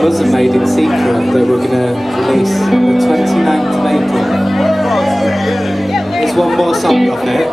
Buzzer made in secret that we're going to release on the 29th of April. There's one more song off it.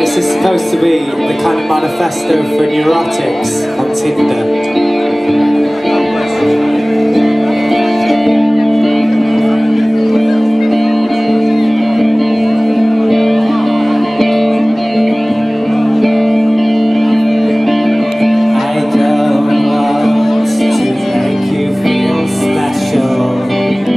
This is supposed to be the kind of manifesto for neurotics on Tinder.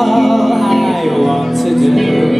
all I want to do.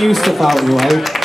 used to Fountain Way.